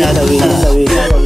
la